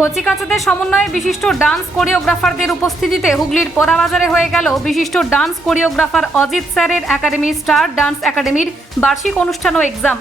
বাচ্চাদের সমন্বয়ে বিশিষ্ট ডান্স কোরিওগ্রাফারদের উপস্থিতিতে হুগলির পোড়াবাজারে হয়ে গেল বিশিষ্ট ডান্স কোরিওগ্রাফার অজিত স্যারের একাডেমি স্টার ডান্স একাডেমির বার্ষিক অনুষ্ঠান ও exam.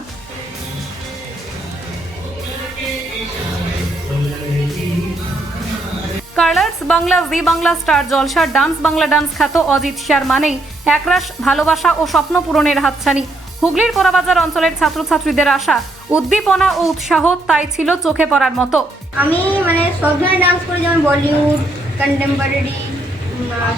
Colors Bangla, Zee Bangla, Star Jalsha dance Bangla dance খ্যাত অজিত স্যার মানেই একরাশ ভালোবাসা ও স্বপ্ন পূরণের হাতছানি। হুগলির পোড়াবাজার অঞ্চলের ছাত্রছাত্রীদের আশা উদ্দীপনা ও উৎসাহ তাই ছিল চোখে পড়ার মতো। আমি মানে সব ধরনের ডান্স করি যেমন বলিউড কন্টেম্পোরারি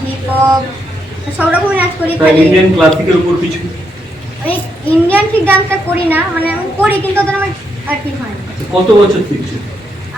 হিপ হপ সব রকমের নাচ করি ইন্ডিয়ান ক্লাসিকের উপর কিছু? আমি ইন্ডিয়ান ঠিক ডান্সটা করি না মানে আমি করি কিন্তু ওটা আমার আর কি হয় না। কত বছর শিখছো?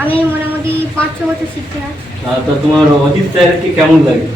আমি মোটামুটি পাঁচ ছ বছর শিখছি না। তা তোমার অজিত স্যারকে কেমন লাগে?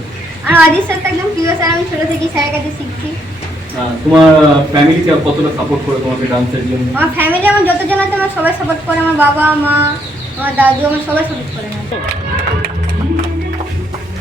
আর অজিত স্যার তো একদম প্রিয় স্যার আমি ছোটো থেকেই স্যারের কাছে শিখছি। তোমার ফ্যামিলিকে কতটা সাপোর্ট করে তোমাকে ডান্সের জন্য? আমার ফ্যামিলি আমার যতজন আছে আমার সবাই সাপোর্ট করে। আমার বাবা মা আমার দাদু আমার সবাই সাপোর্ট করে।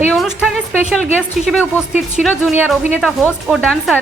এই অনুষ্ঠানে স্পেশাল গেস্ট হিসেবে উপস্থিত ছিল জুনিয়র অভিনেতা হোস্ট ও ডান্সার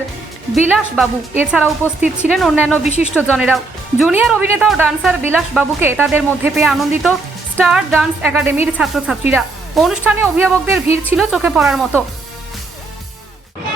বিলাস বাবু। এছাড়া উপস্থিত ছিলেন অন্যান্য বিশিষ্ট জনেরাও। জুনিয়র অভিনেতা ও ডান্সার বিলাস বাবুকে তাদের মধ্যে পেয়ে আনন্দিত স্টার ডান্স একাডেমির ছাত্রছাত্রীরা। অনুষ্ঠানে অভিভাবকদের ভিড় ছিল চোখে পড়ার মতো।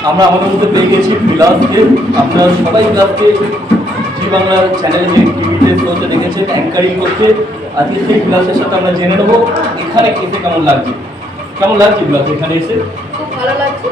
আমরা আমাদের মধ্যে পেয়ে গেছি বিলাসকে আপনারা সবাই বিলাসকে জি বাংলার চ্যানেলে যে টিভিতে শোতে দেখেছেন অ্যাঙ্কারিং করছে। আজকে সেই বিলাসের সাথে আমরা জেনে নেব এখানে এসে কেমন লাগছে। কেমন লাগছে বিলাস এখানে এসে? খুব ভালো লাগছে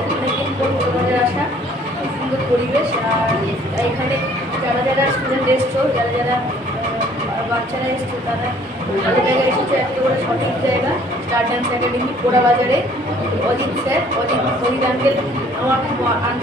পরিবেশ। আর এখানে যারা যারা স্টুডেন্ট এসছো, যারা যারা বাচ্চারা এসছো, তারা ভালো জায়গায় এসেছে একেবারে সঠিক জায়গা স্টার ডান্স একাডেমি পোড়া বাজারে। অজিত স্যার, অজিত অজিত আঙ্কেল আমার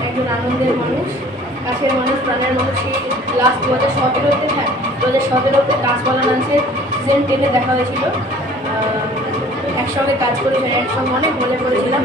একজন আনন্দের মানুষ, কাছের মানুষ, প্রাণের মানুষ সেই লাস্ট দু হাজার সতেরোতে হ্যাঁ দু হাজার সতেরোতে কাঁচবালা ডান্সের সিজন টেনে দেখা হয়েছিল। একসঙ্গে কাজ করেছিলাম একসঙ্গে অনেক মজা করেছিলাম।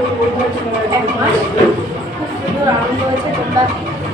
এক মাস খুব সুন্দর আনন্দ হয়েছে, তোমরা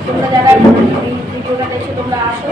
তোমরা যারা এই ভিডিওটা দেখছ তোমরা আসো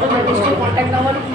তোমরা নিশ্চয়ই কন্ট্যাক্ট নাম্বার দেওয়া হবে হ্যাঁ তো অলরেডি দেওয়া হয়ে গেছে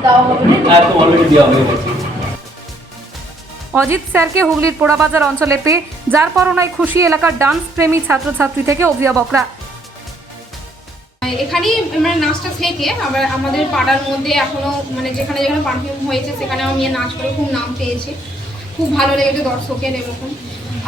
অজিত স্যারকে হুগলির পোড়াবাজার অঞ্চলে পেয়ে যার পরনায় খুশি এলাকার ডান্স প্রেমী ছাত্রছাত্রী থেকে অভিভাবকরা। এখানেই মানে নাচটা শেখে আবার আমাদের পাড়ার মধ্যে এখনও মানে যেখানে যেখানে পারফিউম হয়েছে সেখানে আমি নাচ করে খুব নাম পেয়েছে। খুব ভালো লেগেছে দর্শকের এরকম।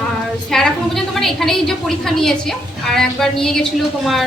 আর স্যার এখনও পর্যন্ত মানে এখানেই যে পরীক্ষা নিয়েছে আর একবার নিয়ে গেছিল তোমার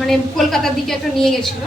মানে কলকাতার দিকে একটা নিয়ে গেছিল।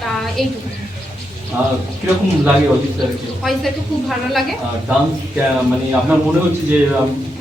তা এইটুকু। কীরকম লাগে অজিত স্যারকে? ওই স্যারকে খুব ভালো লাগে। ডান্স মানে আপনার মনে হচ্ছে যে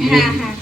হ্যাঁ হ্যাঁ।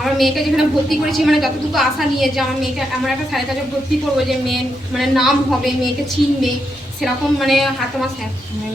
আমার মেয়েকে যেখানে ভর্তি করেছি মানে যতটুকু আশা নিয়ে যে আমার মেয়েকে এমন একটা স্যারের কাছে ভর্তি করব যে মেয়ে মানে নাম হবে মেয়েকে চিনবে সেরকম মানে হাত আমার স্যার মানে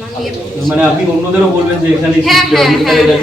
মানে আপনি অন্যদেরও বলবেন যে এখানে হ্যাঁ হ্যাঁ হ্যাঁ হ্যাঁ।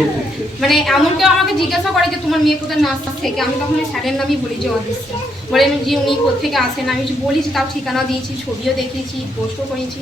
মানে এমন কেউ আমাকে জিজ্ঞাসা করে যে তোমার মেয়ে কোথায় নাচ থেকে আমি তখন স্যারের নামই বলি যে অদিত স্যার। বলেন যে উনি কোথেকে আসেন আমি বলেছি তাও ঠিকানা দিয়েছি ছবিও দেখিয়েছি পোস্টও করেছি।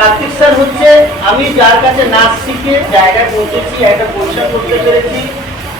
কার্তিক স্যার হচ্ছে, আমি যার কাছে নাচ শিখে জায়গায় পৌঁছেছি একটা পরিষ্কার করতে পেরেছি।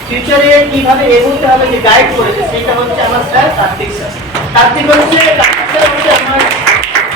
ফিউচারে কীভাবে এগোতে হবে যে গাইড করেছে, সেটা হচ্ছে আমার স্যার কার্তিক স্যার কার্তিক হচ্ছে, কার্তিক স্যার হচ্ছে আমার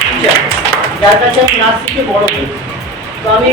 টিচার যার কাছে আমি নাচ শিখে বড় হয়েছি তো আমি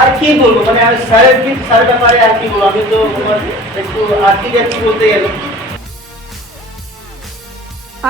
আর কি বলব? মানে আমি স্যারের কি স্যারের ব্যাপারে আর কি বলব? আমি তো আমার একটু আর্থিক একটু বলতে গেলে।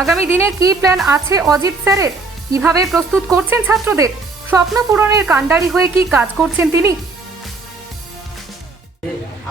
আগামী দিনে কি প্ল্যান আছে অজিত স্যারের কীভাবে প্রস্তুত করছেন ছাত্রদের? স্বপ্ন পূরণের কাণ্ডারি হয়ে কি কাজ করছেন তিনি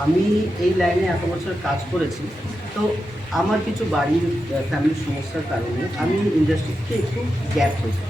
আমি এই লাইনে এত বছর কাজ করেছি, তো আমার কিছু বাড়ির ফ্যামিলির সমস্যার কারণে আমি ইন্ডাস্ট্রি থেকে একটু গ্যাপ হয়েছি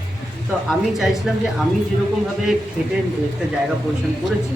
তো আমি চাইছিলাম যে আমি যেরকমভাবে খেটে একটা জায়গা পরিশ্রম করেছি,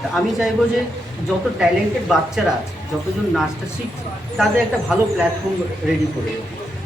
তা আমি চাইব যে যত ট্যালেন্টেড বাচ্চারা আছে, যতজন নাচটা শিখছে, তাদের একটা ভালো প্ল্যাটফর্ম রেডি করে।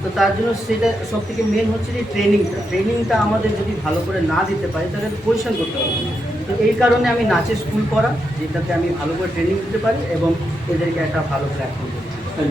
তো তার জন্য সেটা সব থেকে মেন হচ্ছে যে ট্রেনিংটা ট্রেনিংটা আমাদের যদি ভালো করে না দিতে পারি তাহলে পজিশন করতে পারব না। তো এই কারণে আমি নাচের স্কুল করা যেটাতে আমি ভালো করে ট্রেনিং দিতে পারি এবং এদেরকে একটা ভালো প্ল্যাটফর্ম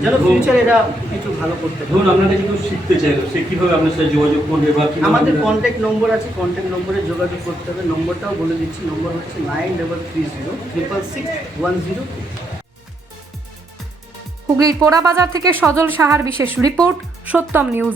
যেন ফিউচার এরা কিছু ভালো করতে ধরুন আপনার কাছে কেউ শিখতে চাইলো সে কীভাবে আপনার সাথে যোগাযোগ করবে বা আমাদের কন্ট্যাক্ট নম্বর আছে কন্ট্যাক্ট নম্বরে যোগাযোগ করতে হবে। নম্বরটাও বলে দিচ্ছি নম্বর হচ্ছে nine double three zero triple six one zero হুগলির পোড়াবাজার থেকে সজল সাহার বিশেষ রিপোর্ট। সত্যম নিউজ